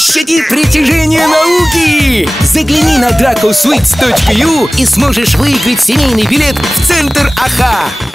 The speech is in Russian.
Ощути притяжение науки! Загляни на dracosweets.ru и сможешь выиграть семейный билет в центр АХА!